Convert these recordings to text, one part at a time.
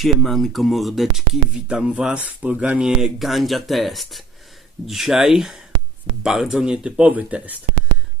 Siemanko mordeczki, witam was w programie Gandzia Test. Dzisiaj bardzo nietypowy test,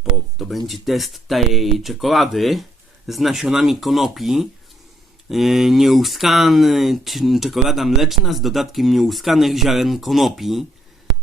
bo to będzie test tej czekolady z nasionami konopi. Yy, Nieuskany, czekolada mleczna z dodatkiem nieuskanych ziaren konopi.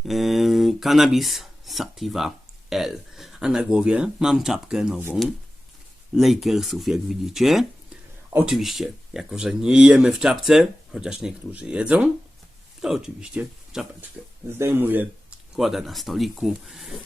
Yy, Cannabis Sativa L. A na głowie mam czapkę nową. Lakersów, jak widzicie. Oczywiście, jako że nie jemy w czapce, chociaż niektórzy jedzą, to oczywiście czapeczkę zdejmuję, kładę na stoliku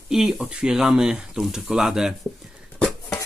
i otwieramy tą czekoladę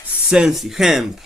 Sensi Hemp.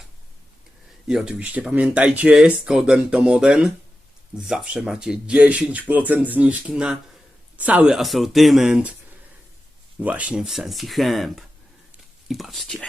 I oczywiście pamiętajcie, z kodem TOMODEN zawsze macie 10% zniżki na cały asortyment właśnie w Sensi Hemp. I patrzcie.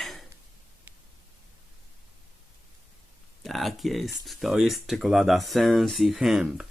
Tak jest, to jest czekolada Sensi Hemp.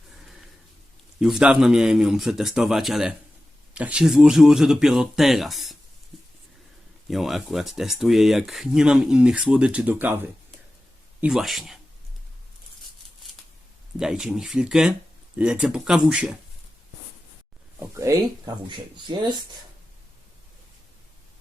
Już dawno miałem ją przetestować, ale tak się złożyło, że dopiero teraz ją akurat testuję, jak nie mam innych słodyczy do kawy. I właśnie. Dajcie mi chwilkę, lecę po kawusie. Okej, kawusia już jest.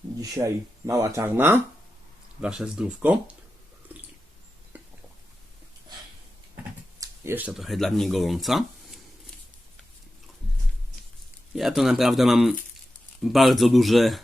Dzisiaj mała czarna. Wasze zdrówko. Jeszcze trochę dla mnie gorąca. Ja to naprawdę mam bardzo duże,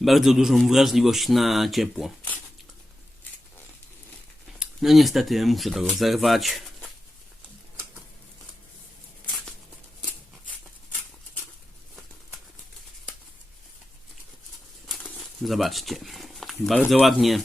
bardzo dużą wrażliwość na ciepło. No niestety muszę to rozerwać. Zobaczcie. Bardzo ładnie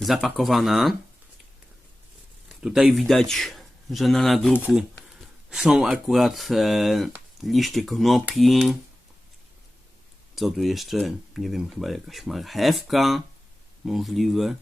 zapakowana. Tutaj widać, że na nadruku są akurat e, liście konopi. Co tu jeszcze? Nie wiem, chyba jakaś marchewka. Możliwe.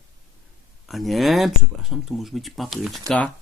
A nie, przepraszam, to może być papryczka.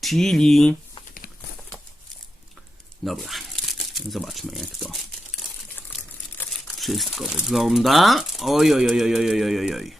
Chili. Dobra. Zobaczmy jak to wszystko wygląda. Oj, oj, oj, oj, oj, oj, oj.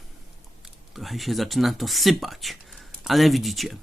Trochę się zaczyna to sypać. Ale widzicie,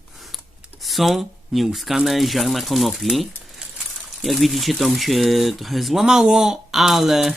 są nieuskane ziarna konopi. Jak widzicie, to mi się trochę złamało, ale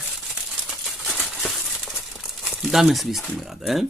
damy sobie z tym radę.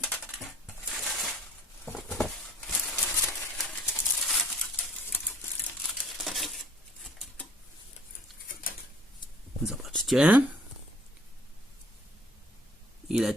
Zobaczcie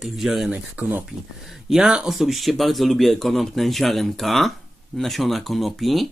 tych ziarenek konopi. Ja osobiście bardzo lubię konopne ziarenka, nasiona konopi.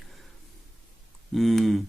Mm.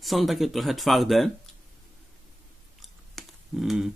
Są takie trochę twarde. Mm.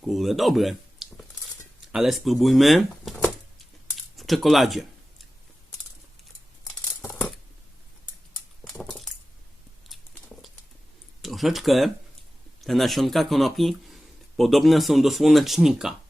Kurde, dobre. Ale spróbujmy w czekoladzie. Troszeczkę te nasionka konopi podobne są do słonecznika.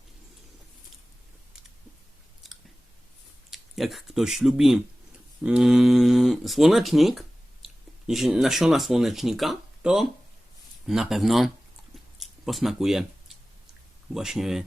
Jak ktoś lubi mm, słonecznik, nasiona słonecznika, to na pewno posmakuje właśnie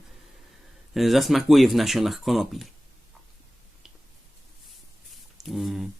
e, zasmakuje w nasionach konopi. Mm.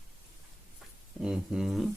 Mhm.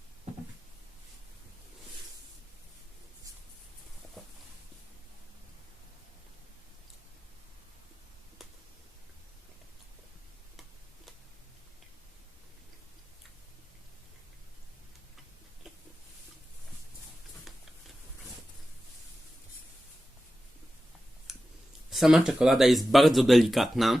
Sama czekolada jest bardzo delikatna.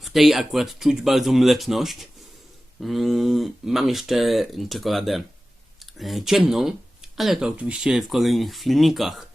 W tej akurat czuć bardzo mleczność. Mm, Mam jeszcze czekoladę e, ciemną, ale to oczywiście w kolejnych filmikach.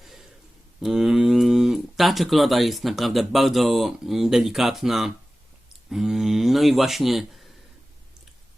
Mm, Ta czekolada jest naprawdę bardzo mm, delikatna. No i właśnie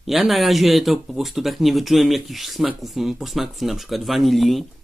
ja na razie to po prostu tak nie wyczułem jakichś smaków, posmaków na przykład wanilii,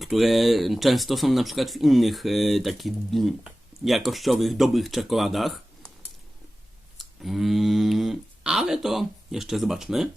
które często są na przykład w innych e, takich mm, jakościowych, dobrych czekoladach. Mm, Ale to jeszcze zobaczmy.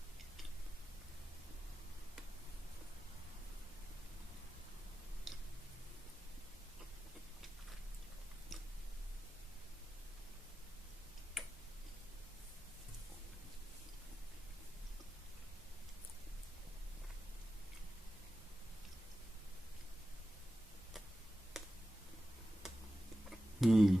Hmm.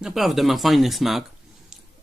Naprawdę ma fajny smak.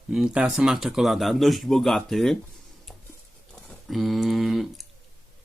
Mm, Ta sama czekolada, dość bogaty. Mm,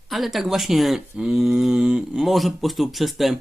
Ale tak właśnie, mm, może po prostu przez te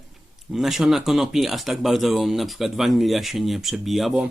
nasiona konopi aż tak bardzo na przykład wanilia się nie przebija, bo,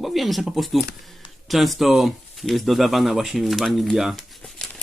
bo wiem, że po prostu często jest dodawana właśnie wanilia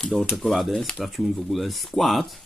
do czekolady. Sprawdźmy w ogóle skład.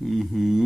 Mhm.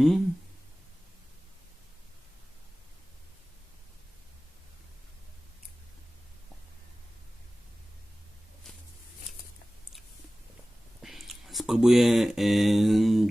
Spróbuję e,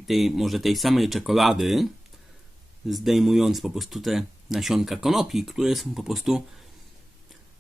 tej, może tej samej czekolady, zdejmując po prostu te nasionka konopi, które są po prostu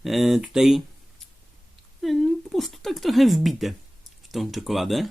e, tutaj e, po prostu tak trochę wbite w tą czekoladę.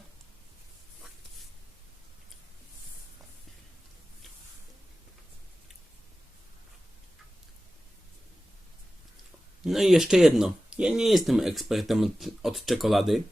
No i jeszcze jedno. Ja nie jestem ekspertem od, od czekolady.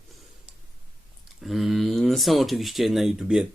Są oczywiście na YouTubie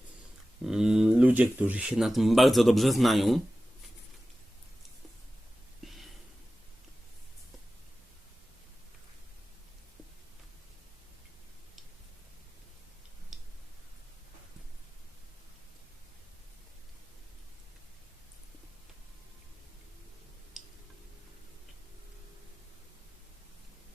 mm, ludzie, którzy się na tym bardzo dobrze znają.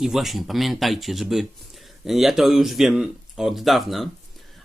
I właśnie pamiętajcie, żeby. Ja to już wiem od dawna,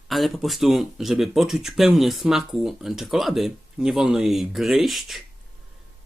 ale po prostu, żeby poczuć pełnię smaku czekolady, nie wolno jej gryźć,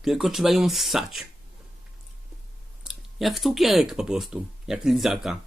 tylko trzeba ją ssać. Jak cukierek po prostu, jak lizaka.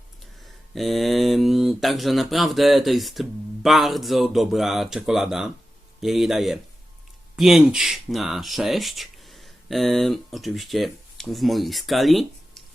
Ym, Także naprawdę to jest bardzo dobra czekolada. Ja jej daję 5 na 6. Ym, Oczywiście w mojej skali.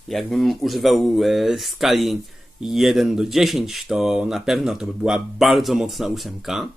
Jakbym używał e, skali 1 do 10, to na pewno to by była bardzo mocna ósemka.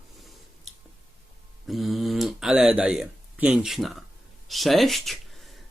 Mm, ale daję 5 na 6.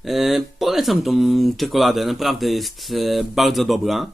E, Polecam tą czekoladę, naprawdę jest e, bardzo dobra.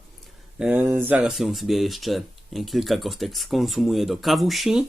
E, Zaraz ją sobie jeszcze kilka kostek skonsumuję do kawusi.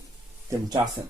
Tymczasem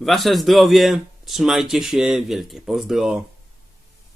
Wasze zdrowie, trzymajcie się, wielkie pozdro.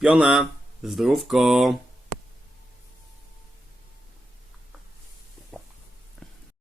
Piona, zdrówko.